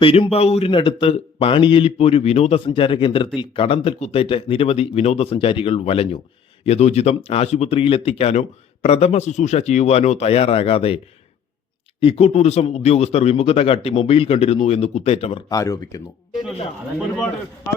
പെരുമ്പാവൂരിനടുത്ത് പാണിയേലിപ്പോരു വിനോദസഞ്ചാര കേന്ദ്രത്തിൽ കടന്തൽ കുത്തേറ്റ് നിരവധി വിനോദസഞ്ചാരികൾ വലഞ്ഞു. യഥോചിതം ആശുപത്രിയിലെത്തിക്കാനോ പ്രഥമ ശുശ്രൂഷ ചെയ്യുവാനോ തയ്യാറാകാതെ ഇക്കോ ടൂറിസം ഉദ്യോഗസ്ഥർ വിമുഖത കാട്ടി മൊബൈൽ കണ്ടിരുന്നു എന്ന് കുത്തേറ്റവർ ആരോപിക്കുന്നു ഒരുപാട്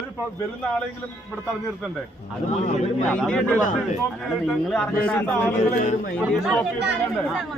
ഇപ്പൊ വരുന്ന ആളെങ്കിലും ഇവിടെ തടഞ്ഞു നിർത്തണ്ടേ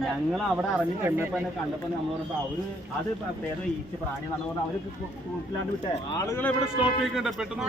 ഞങ്ങൾ അവിടെ ഇറങ്ങി ചെന്നപ്പോ എന്നെ കണ്ടപ്പോ നമ്മൾ പറഞ്ഞപ്പോ അവർ അത് ഏതോ ഈച്ച് പറഞ്ഞാൽ അവർ കൂട്ടിലാണ്ട് വിട്ടേ ആളുകളെ ഇവിടെ സ്റ്റോപ്പ് പെട്ടെന്ന്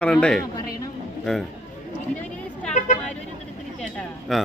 പറയണ്ടേ ആ,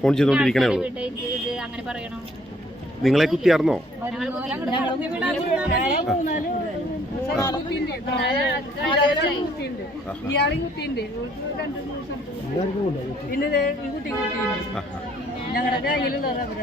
ഫോൺ ചെയ്തോണ്ടിരിക്കണേ ചെയ്തുകൊണ്ടിരിക്കണേ ഉള്ളൂ. നിങ്ങളെ കുത്തിയാർന്നോ?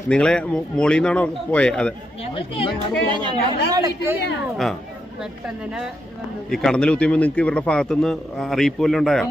നിങ്ങളെ മോളിന്നാണോ പോയേ? പോയെ അതെ ആ. പെട്ടെന്ന് ഈ കടന്നൽ കുത്തിയുമ്പോൾ നിങ്ങൾക്ക് ഇവരുടെ ഭാഗത്തുനിന്ന് അറിയിപ്പ് വല്ലതും ഉണ്ടായോ?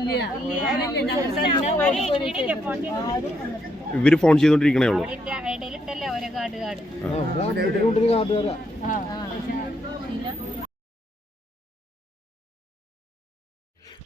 ഇവർ ഫോൺ ചെയ്തോണ്ടിരിക്കണേ ഉള്ളൂ.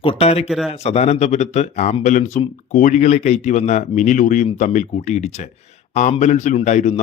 കൊട്ടാരക്കര സദാനന്ദപുരത്ത് ആംബുലൻസും കോഴികളെ കയറ്റി വന്ന മിനി ലോറിയും തമ്മിൽ കൂട്ടിയിടിച്ച് ആംബുലൻസിലുണ്ടായിരുന്ന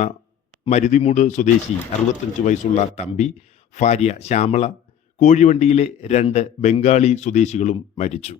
മരുതിമൂട് സ്വദേശി അറുപത്തഞ്ച് വയസ്സുള്ള തമ്പി ഭാര്യ ശ്യാമള കോഴിവണ്ടിയിലെ രണ്ട് ബംഗാളി സ്വദേശികളും മരിച്ചു.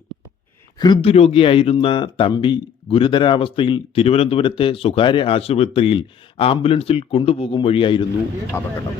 ഹൃദ്രോഗിയായിരുന്ന തമ്പി ഗുരുതരാവസ്ഥയിൽ തിരുവനന്തപുരത്തെ സ്വകാര്യ ആശുപത്രിയിൽ ആംബുലൻസിൽ കൊണ്ടുപോകും വഴിയായിരുന്നു അപകടം.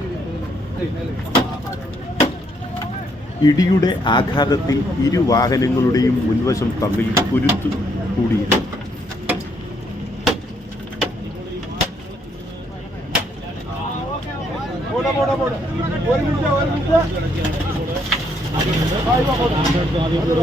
ഇടിയുടെ ആഘാതത്തിൽ ഇരു വാഹനങ്ങളുടെയും മുൻവശം തമ്മിൽ കുരുത്തു കൂടിയിരുന്നു.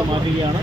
മാറ്റുകയാണ്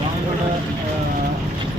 വാഹനങ്ങളുടെ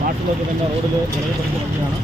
നാട്ടിലേക്ക് തന്നെ റോഡിൽ നിലനിർത്തിയാണ്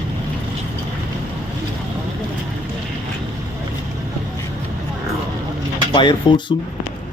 ഫയർഫോഴ്സും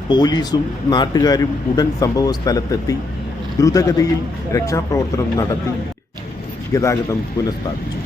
പോലീസും നാട്ടുകാരും ഉടൻ സംഭവ സ്ഥലത്തെത്തി ദ്രുതഗതിയിൽ രക്ഷാപ്രവർത്തനം നടത്തി ഗതാഗതം പുനഃസ്ഥാപിച്ചു.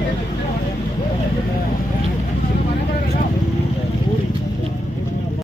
Thank you.